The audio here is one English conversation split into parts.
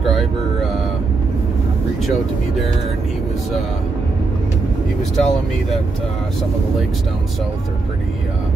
subscriber uh, reach out to me there, and he was uh, he was telling me that uh, some of the lakes down south are pretty uh,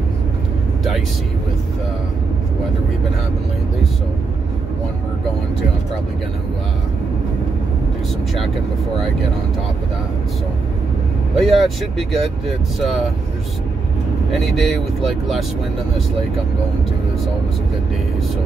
dicey with uh, the weather we've been having lately. So one we're going to, I'm probably going to uh, do some checking before I get on top of that. So, but yeah, it should be good. It's there's any day with like less wind on this lake I'm going to is always a good day. So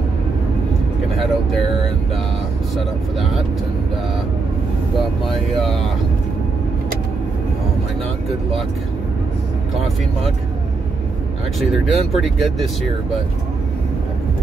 gonna head out there and uh, set up for that. And uh, got my uh, oh, my not good luck coffee mug. Actually, they're doing pretty good this year, but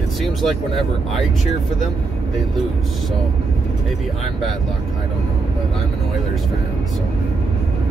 it seems like whenever I cheer for them, they lose. So maybe I'm bad luck. I don't know, but I'm an Oilers fan. So,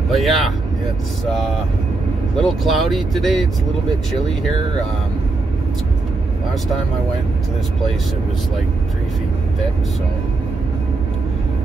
but yeah, it's uh, a little cloudy today. It's a little bit chilly here. Um, last time I went to this place, it was like three feet thick. So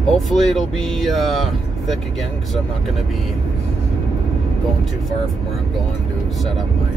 hopefully it'll be uh, thick again because I'm not going to be going too far from where I'm going to set up my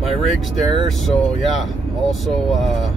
my rigs there. So yeah, also uh,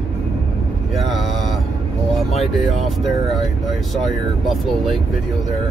yeah, uh, well, on my day off there, I, I saw your Buffalo Lake video there.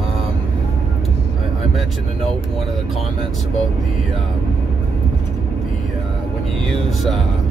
Um, I, I, mentioned a note in one of the comments about the uh, the uh, when you use uh,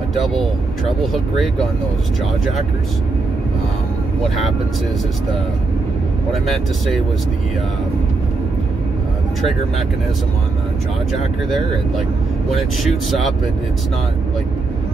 a double treble hook rig on those jaw jackers. Um, what happens is is the what I meant to say was the uh, trigger mechanism on the jaw jacker there and like when it shoots up it, it's not like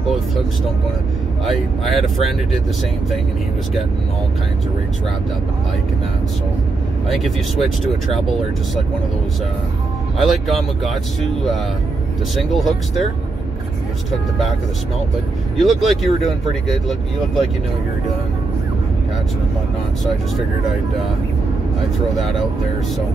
both hooks don't go to I, I had a friend who did the same thing and he was getting all kinds of rigs wrapped up in pike and that so I think if you switch to a treble or just like one of those uh, I like Gamakatsu uh, the single hooks there just hook the back of the smelt but you look like you were doing pretty good look you look like you know what you were doing catching and whatnot so I just figured I'd uh, I'd throw that out there so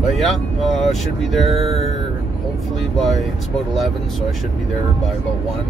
but yeah, uh, should be there hopefully by it's about 11, so I should be there by about one.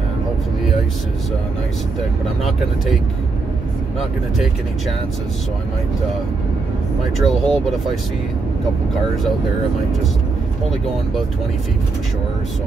And hopefully the ice is uh, nice and thick. But I'm not going to take not going to take any chances, so I might uh, might drill a hole. But if I see a couple cars out there, I might just only going about 20 feet from the shore. So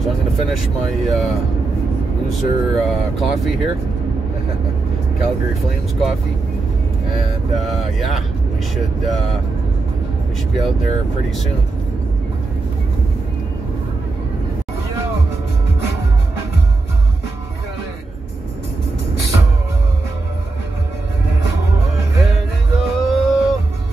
so I'm going to finish my uh, loser uh, coffee here, Calgary Flames coffee, and uh, yeah, we should. Uh, we should be out there pretty soon.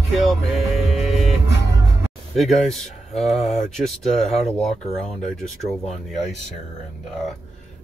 Kill me. Hey guys, uh, just uh, how to walk around. I just drove on the ice here, and uh,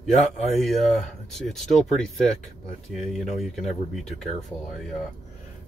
yeah, I uh, it's it's still pretty thick, but you, you know you can never be too careful. I uh,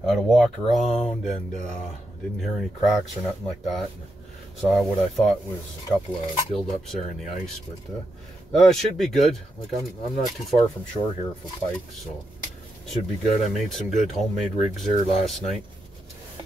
had to walk around and uh, didn't hear any cracks or nothing like that. And saw what I thought was a couple of buildups there in the ice, but uh, should be good. Like I'm I'm not too far from shore here for pike, so should be good. I made some good homemade rigs there last night.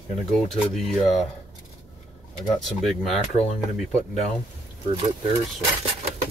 Gonna go to the, uh, I got some big mackerel I'm gonna be putting down for a bit there. So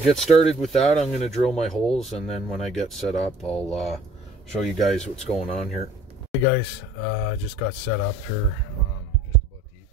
get started with that. I'm gonna drill my holes and then when I get set up, I'll uh, show you guys what's going on here. Hey guys, uh, just got set up here. Um, just about to eat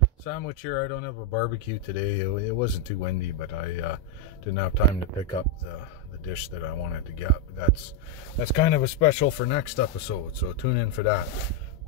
my sandwich here. I don't have a barbecue today. It, it wasn't too windy, but I uh, didn't have time to pick up the, the dish that I wanted to get. That's that's kind of a special for next episode. So tune in for that.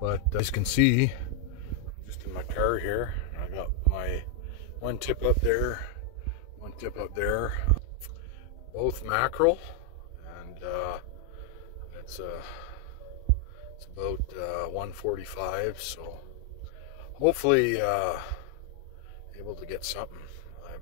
But uh, as you can see, just in my car here. I got my one tip up there, one tip up there, both mackerel, and uh, it's uh, it's about uh, 145. So hopefully uh, able to get something.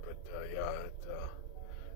But uh, yeah,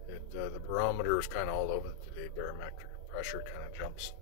it, it the barometer is kind of all over today. Barometric pressure kind of jumps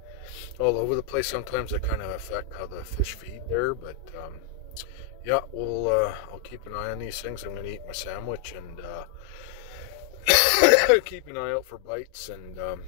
all over the place. Sometimes it kind of affect how the fish feed there, but um, yeah, we'll uh, I'll keep an eye on these things. I'm gonna eat my sandwich and uh, keep an eye out for bites and um,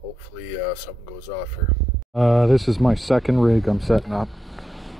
hopefully uh, something goes off here. Uh, this is my second rig I'm setting up.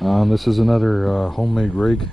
Um, this is another uh, homemade rig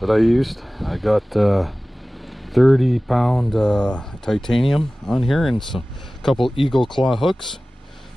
that I used. I got uh, 30 pound titanium on here and some couple eagle claw hooks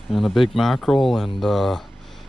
and a big mackerel and uh,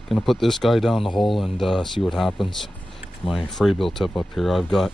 gonna put this guy down the hole and uh, see what happens. My Frabill tip up here. I've got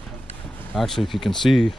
actually if you can see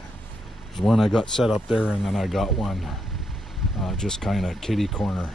there's one I got set up there and then I got one uh, just kind of kitty corner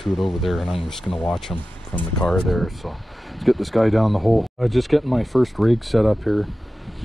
to it over there and I'm just gonna watch him from the car there. So let's get this guy down the hole. I'm just getting my first rig set up here.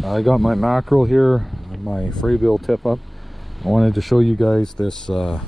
I got my mackerel here my Frabill tip up. I wanted to show you guys this uh,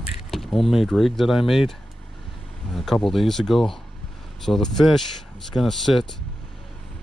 homemade rig that I made a couple days ago. So the fish is gonna sit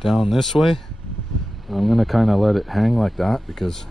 down this way. I'm gonna kind of let it hang like that because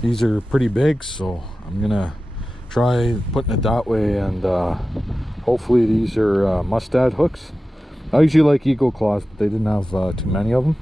these are pretty big so I'm gonna try putting it that way and uh, hopefully these are uh, mustad hooks. I usually like eagle claws but they didn't have uh, too many of them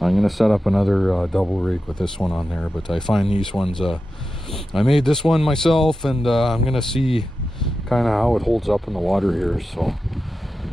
I'm gonna set up another uh, double rig with this one on there but I find these ones uh, I made this one myself and uh, I'm gonna see kind of how it holds up in the water here so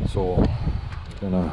so gonna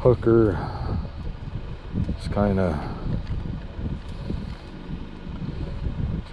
hook her it's kind of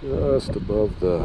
just above the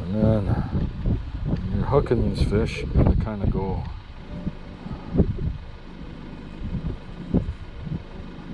and then when you're hooking these fish you gotta kind of go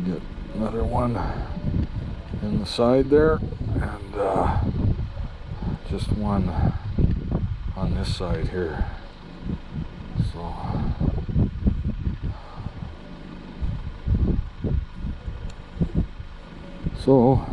get another one the side there and uh, just one on this side here. So. So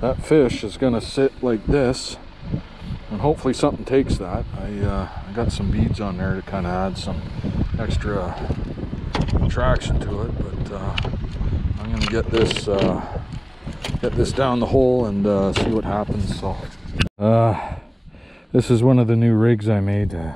that fish is going to sit like this and hopefully something takes that. I, uh, I got some beads on there to kind of add some extra traction to it but uh, I'm gonna get this uh, get this down the hole and uh, see what happens so. Uh, this is one of the new rigs I made. Uh,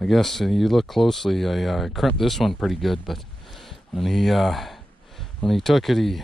I guess you look closely I uh, crimped this one pretty good but when he when he took it he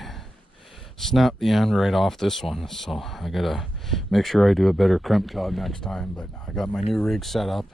snapped the end right off this one so I gotta make sure I do a better crimp job next time but I got my new rig set up.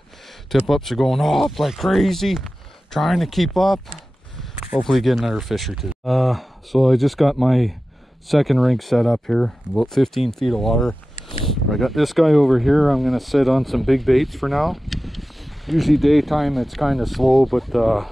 Tip ups are going off like crazy trying to keep up. Hopefully get another fish or two. Uh, so I just got my second rig set up here about 15 feet of water. I got this guy over here I'm gonna sit on some big baits for now. Usually daytime it's kind of slow but uh,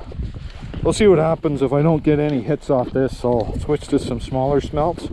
we'll see what happens. If I don't get any hits off this I'll switch to some smaller smelts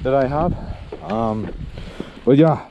that I have. Um, but yeah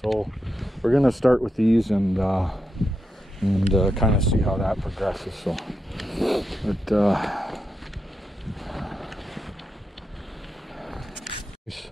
so we're gonna start with these and uh, and uh, kind of see how that progresses so. But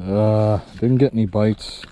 uh, uh, didn't get any bites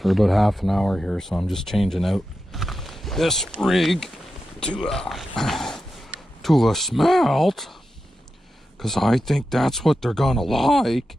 for about half an hour here so I'm just changing out this rig to a, to a smelt because I think that's what they're gonna like.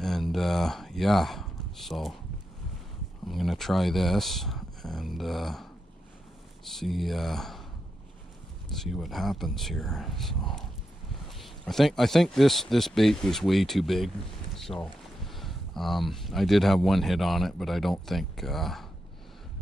And uh, yeah so I'm gonna try this and uh, see uh, see what happens here so. I think I think this this bait was way too big so um, I did have one hit on it but I don't think uh,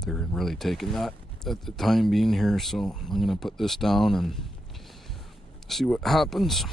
they're really taking that at the time being here so I'm gonna put this down and see what happens.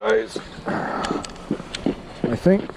Guys, I think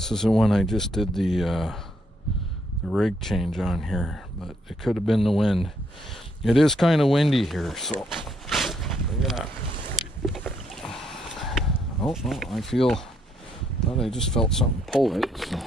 this is the one I just did the uh, the rig change on here, but it could have been the wind. It is kind of windy here, so gonna. Oh no, I feel. Thought I just felt something pull it. So.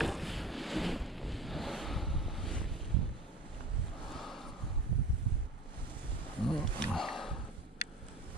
Oh.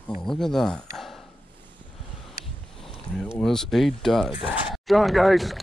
oh, look at that. It was a dud. John, guys.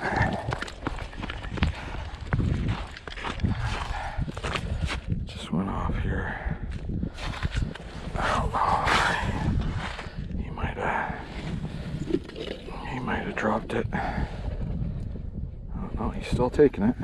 it. Oh, no, he's still taking it.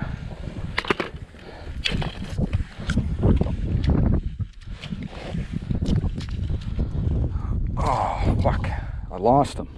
Oh, fuck. I lost them.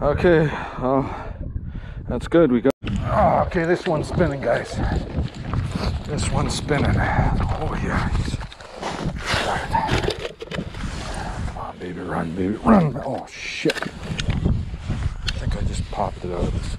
Okay, oh, that's good. We got. Oh, okay, this one's spinning, guys. This one's spinning. Oh, yeah. Come on, baby, run, baby, run. Oh, shit. I just popped it out of his,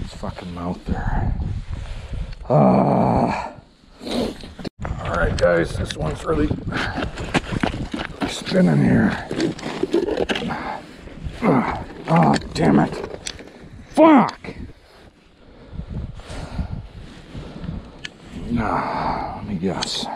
his fucking mouth there. Ah. All right, guys, this one's really spinning here. Oh, damn it. Fuck! Nah, let me guess.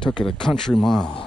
Took it a country mile.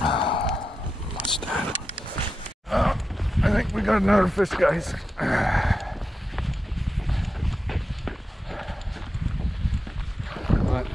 Must have. Uh, I we got another fish, guys. But,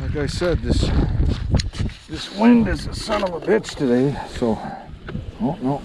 like I said, this this wind is a son of a bitch today, so Oh, no.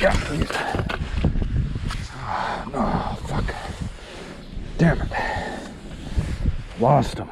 Yeah, please. Oh, ah, no, fuck. Damn it. Lost him.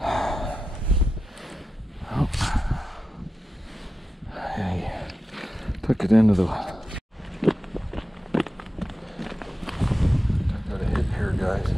Oh. He took it into the I got a hit here, guys.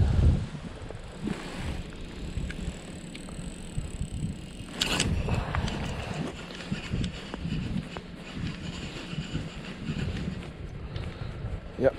Yep.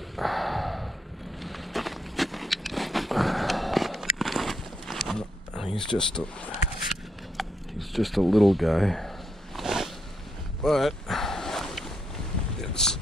He's just a he's just a little guy. But it's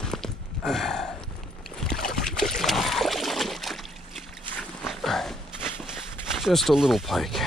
just a little pike.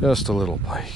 Just a little pike.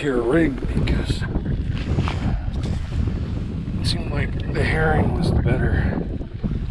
Here rig because it seemed like the herring was the better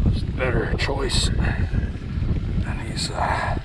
was the better choice and he's uh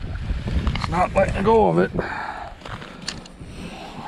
he's go of it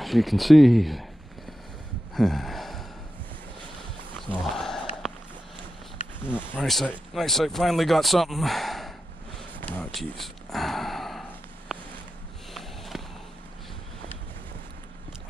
as you can see so nice I nice I finally got something oh jeez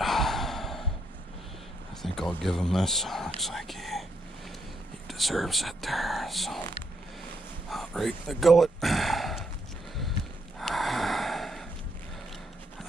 I think I'll give him this. Looks like he, he deserves it there. So, right in the gullet.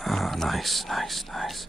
Ah, nice, nice, nice.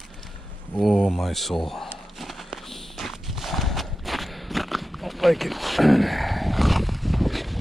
Oh, my soul. I Don't like it.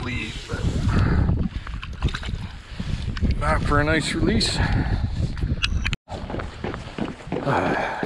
Leave. Back for a nice release. Ah.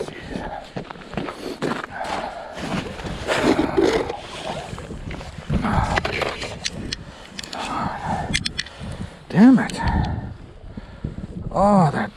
Damn it. Oh, that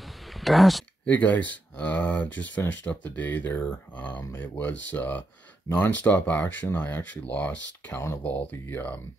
Hey guys, uh, just finished up the day there. Um, it was uh, non-stop action. I actually lost count of all the um,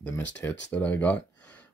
the missed hits that I got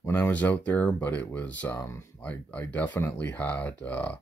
when I was out there, but it was um, I I definitely had uh,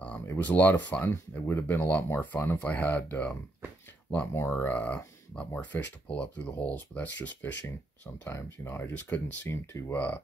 um, it was a lot of fun. It would have been a lot more fun if I had um, a lot more uh, lot more fish to pull up through the holes, but that's just fishing sometimes. You know, I just couldn't seem to, uh,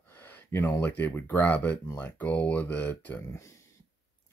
you know, like they would grab it and let go of it. And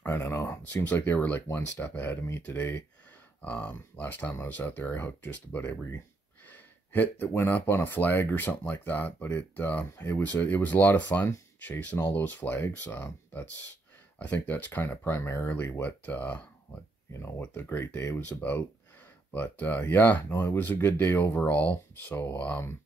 I don't know. It seems like they were like one step ahead of me today. Um, last time I was out there, I hooked just about every hit that went up on a flag or something like that. But it, uh, it was, a, it was a lot of fun chasing all those flags. Uh, that's, I think that's kind of primarily what, uh, what, you know, what the great day was about. But uh, yeah, no, it was a good day overall. So um,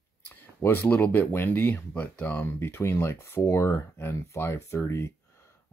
was a little bit windy, but um, between like four and five thirty,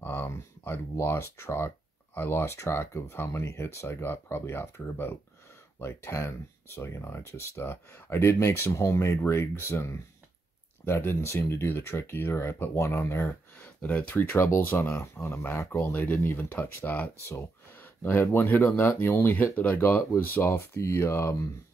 um, I lost track. I lost track of how many hits I got. Probably after about like ten. So you know, I just uh, I did make some homemade rigs and that didn't seem to do the trick either. I put one on there that had three trebles on a on a mackerel, and they didn't even touch that. So I had one hit on that, and the only hit that I got was off the um,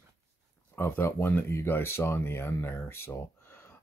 off that one that you guys saw in the end there. So,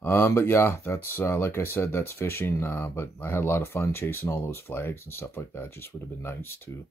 um, but yeah, that's uh, like I said, that's fishing. Uh, but I had a lot of fun chasing all those flags and stuff like that. Just would have been nice to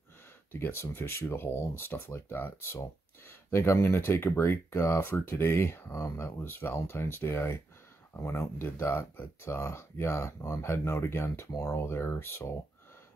to get some fish through the hole and stuff like that. So, I think I'm going to take a break uh, for today. Um, that was Valentine's Day. I I went out and did that. But uh, yeah, I'm heading out again tomorrow there. So,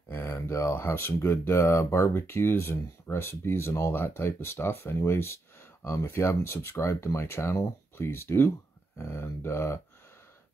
and uh, I'll have some good uh, barbecues and recipes and all that type of stuff. Anyways, um, if you haven't subscribed to my channel, please do. And uh,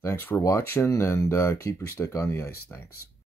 thanks for watching and uh, keep your stick on the ice. Thanks.